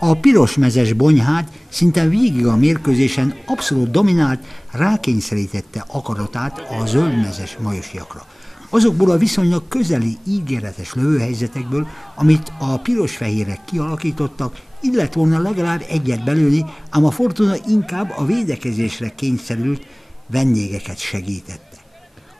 A pirosmezes bonyhát szinte végig a mérkőzésen abszolút dominált, rákényszerítette akaratát a zöldmezes majosiakra. Azokból a viszonylag közeli ígéretes lövőhelyzetekből, amit a piros-fehérek kialakítottak, így lett volna legalább egyet belőni, ám a Fortuna inkább a védekezésre kényszerült vendégeket segítette.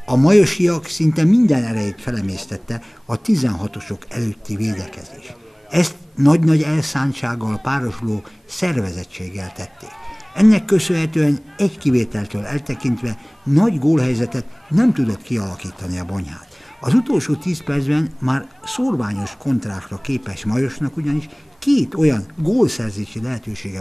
A majosiak szinte minden erejét felemésztette a 16-osok előtti védekezés. Ezt nagy-nagy elszántsággal párosuló szervezettséggel tették. Ennek köszönhetően egy kivételtől eltekintve nagy gólhelyzetet nem tudott kialakítani a bonyhát. Az utolsó tíz percben már szorványos kontrákra képes Majosnak ugyanis két olyan gólszerzési lehetősége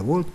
volt,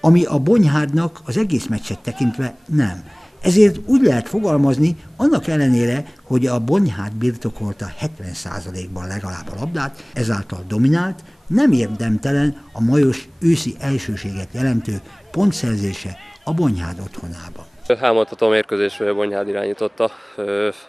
ami a Bonyhádnak az egész meccset tekintve nem. Ezért úgy lehet fogalmazni, annak ellenére, hogy a Bonyhád birtokolta 70%-ban legalább a labdát, ezáltal dominált, nem érdemtelen a majos őszi elsőséget jelentő pontszerzése a Bonyhád otthonában. Hogy a Bonyhád irányította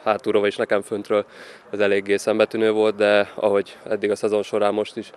hátulról, vagyis nekem föntről ez eléggé szembetűnő volt, de ahogy eddig a szezon során most is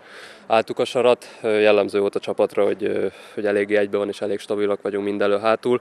álltuk a sarat, jellemző volt a csapatra, hogy, hogy eléggé egybe van és elég stabilak vagyunk mindelő hátul.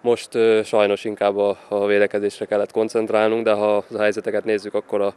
Most sajnos inkább a, a védekezésre kellett koncentrálnunk, de ha az helyzeteket nézzük, akkor a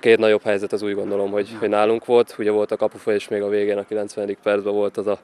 két nagyobb helyzet az úgy gondolom, hogy, hogy nálunk volt. Ugye volt a kapufa, és még a végén a 90. percben volt az a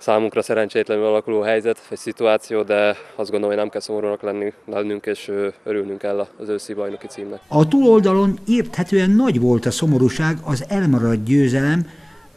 számunkra szerencsétlenül alakuló helyzet, egy szituáció, de azt gondolom, hogy nem kell szomorúnak lenni, lennünk, és örülnünk kell az őszi bajnoki címnek. A túloldalon érthetően nagy volt a szomorúság az elmaradt győzelem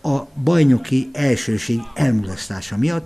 a bajnoki elsőség elmulasztása miatt,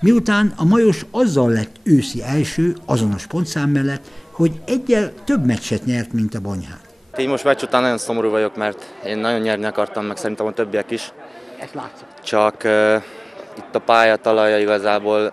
miután a Majos azzal lett őszi első, azonos pontszám mellett, hogy egyel több meccset nyert, mint a Bonyhát. Én most meccs után nagyon szomorú vagyok, mert én nagyon nyerni akartam, meg szerintem a többiek is. Ez látszik. Csak uh, itt a pálya talaja igazából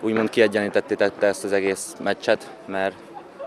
úgymond kiegyenlítette ezt az egész meccset, mert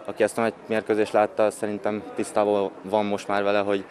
aki ezt a mérkőzést látta, szerintem tisztában van most már vele, hogy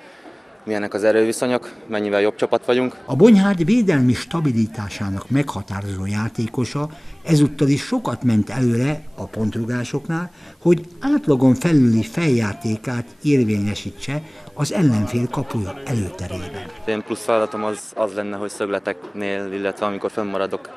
milyenek az erőviszonyok, mennyivel jobb csapat vagyunk. A Bonyhárd védelmi stabilitásának meghatározó játékosa ezúttal is sokat ment előre a pontrugásoknál, hogy átlagon felüli feljátékát érvényesítse az ellenfél kapuja előterében. Én plusz feladatom az, az lenne, hogy szögleteknél, illetve amikor fönnmaradok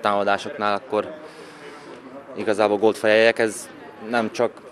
támadásoknál, akkor igazából gólt fejeljek. Ez nem csak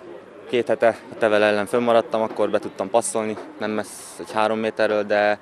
két hete a Tevel ellen fönnmaradtam, akkor be tudtam passzolni, nem messz egy három méterről, de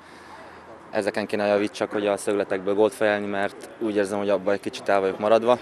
ezeken kéne javítsak, hogy a szögletekből gólt fejelni, mert úgy érzem, hogy abban egy kicsit el vagyok maradva.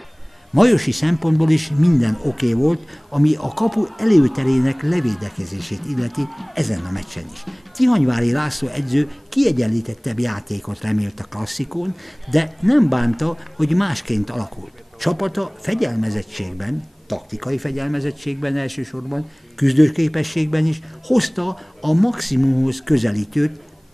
Majosi szempontból is minden oké okay volt, ami a kapu előterének levédekezését illeti ezen a meccsen is. Tihanyvári László edző kiegyenlítettebb játékot remélt a klasszikón, de nem bánta, hogy másként alakult. Csapata fegyelmezettségben, taktikai fegyelmezettségben elsősorban, küzdőképességben is hozta a maximumhoz közelítőt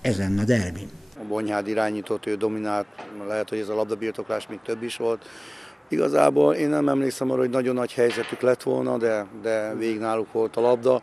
ezen a derbin. A Bonyhád irányított, ő dominált, lehet, hogy ez a labdabirtoklás még több is volt. Igazából én nem emlékszem arra, hogy nagyon nagy helyzetük lett volna, de, de végig náluk volt a labda.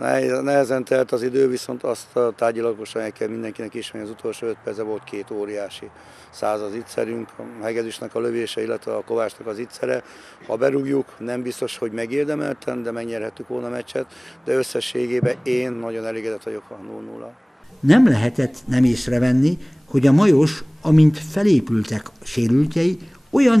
Nehezen telt az idő, viszont azt a tárgyilagosan el kell mindenkinek ismerni, az utolsó öt perce volt két óriási száz az ittszerünk, a Hegedűsnek a lövése, illetve a Kovácsnak az ittzere. Ha berúgjuk, nem biztos, hogy megérdemelten, de megnyerhettük volna a meccset, de összességében én nagyon elégedett vagyok a 0 Nem lehetett nem észrevenni, hogy a Majos, amint felépültek sérültjei, olyan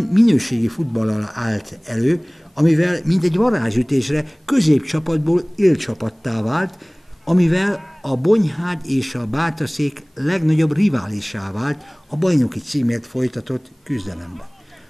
minőségi futballal állt elő, amivel mint egy varázsütésre középcsapatból élcsapattá vált, amivel a Bonyhád és a Bátaszék legnagyobb riválisá vált a bajnoki címért folytatott küzdelemben.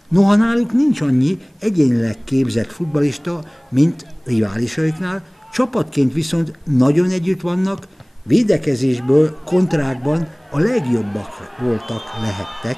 Noha náluk nincs annyi egyénileg képzett futbalista, mint riválisaiknál, csapatként viszont nagyon együtt vannak, védekezésből, kontrákban a legjobbak voltak, lehettek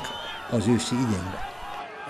az őszi idényben.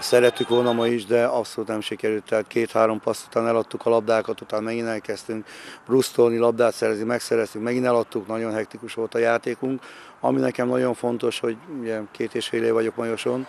Szerettük volna ma is, de abszolút nem sikerült. Tehát két-három passz után eladtuk a labdákat, utána megint elkezdtünk brusztolni, labdát szerezni, megszereztük, megint eladtuk, nagyon hektikus volt a játékunk. Ami nekem nagyon fontos, hogy ugye két és fél év vagyok Majoson,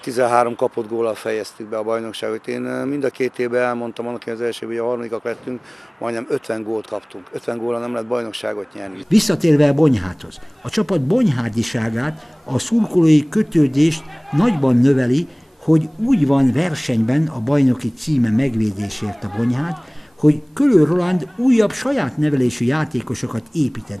13 kapott góllal fejeztük be a bajnokságot. Én mind a két évben elmondtam annak, hogy az első hogy a harmadikak lettünk, majdnem 50 gólt kaptunk. 50 góllal nem lehet bajnokságot nyerni. Visszatérve a Bonyháthoz. A csapat bonyhádiságát, a szurkolói kötődést nagyban növeli, hogy úgy van versenyben a bajnoki címe megvédésért a Bonyhád, hogy Kölő Roland újabb saját nevelésű játékosokat épített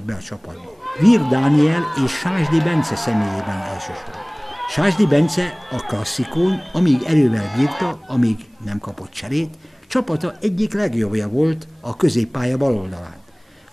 be a csapatba. Vir Dániel és Sásdi Bence személyében elsősorban. Sásdi Bence a klasszikón, amíg erővel bírta, amíg nem kapott cserét, csapata egyik legjobbja volt a középpálya baloldalán.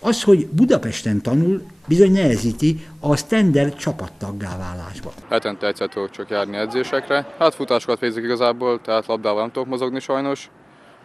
Az, hogy Budapesten tanul, bizony nehezíti a Stender csapattaggá válásba. Hetente egyszer tudok csak járni edzésekre. Hát futásokat végzek igazából, tehát labdával nem tudok mozogni sajnos.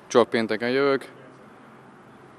Csak pénteken jövök,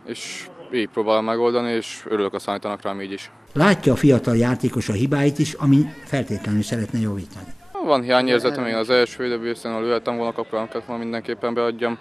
és így próbálom megoldani, és örülök, a számítanak rám így is. Látja a fiatal játékos a hibáit is, ami feltétlenül szeretne javítani. Van hiányérzetem, én az első időbűszen, ahol ültem volna kapra, amiket ma mindenképpen beadjam,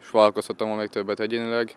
és vállalkozhattam volna még többet egyénileg.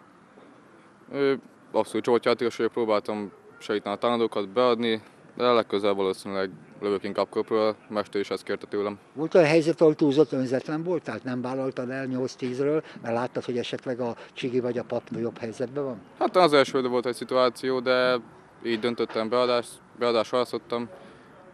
Abszolút csoportjátékos vagyok, próbáltam segíteni a támadókat beadni, de legközelebb valószínűleg lövök inkább köpről, Mester is ezt kérte tőlem. Volt olyan helyzet, ahol túlzott önzetlen volt, tehát nem vállaltad el 8-10-ről, mert láttad, hogy esetleg a Csigi vagy a pap jobb helyzetben van? Hát az első volt egy szituáció, de így döntöttem, beadás, beadás választottam,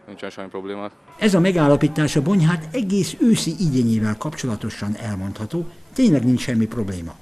nincsen semmi probléma. Ez a megállapítás a Bonyhát egész őszi igényével kapcsolatosan elmondható, tényleg nincs semmi probléma.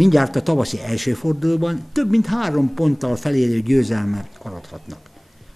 Mindjárt a tavaszi első fordulóban több mint három ponttal felérő győzelmet arathatnak.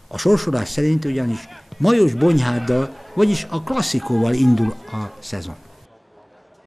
A sorsolás szerint ugyanis Majos Bonyháddal, vagyis a klasszikóval indul a szezon.